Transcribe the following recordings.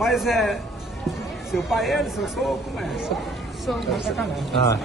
Mas é. Seu pai é ele, seu sogro, como é? Sou. Ah,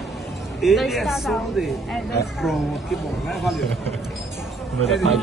Ele é sogro dele. É, dois Pronto, que bom, né? Valeu. é da pai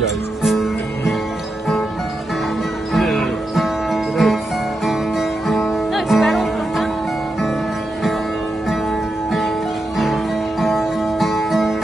um cantar.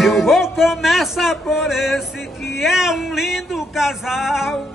Eu vou começar por esse que é um lindo casal.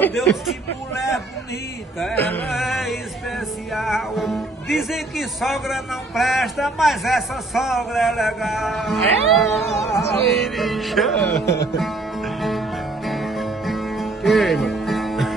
Meu Deus, que mulher bonita, ela é especial. Dizem que sogra não presta, mas essa sogra é legal.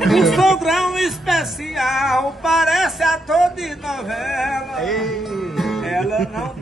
Um sogrão especial, parece ator de novela. Ela não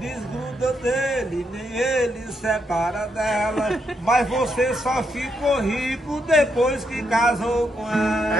desgruda dele, nem ele separa dela. Mas você só ficou rico depois que casou com ela.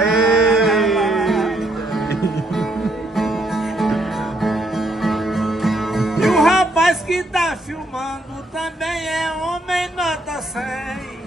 E o rapaz que tá filmando também é homem nota 100.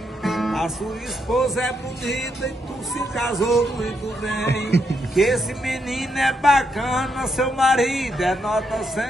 A sua esposa é bonita e tu se casou muito bem. Que esse menino é bacana, seu marido é nota 100.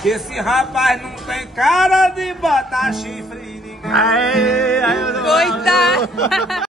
Que esse rapaz não tem cara de botar chifre em ninguém. Aê, aê, Coitado.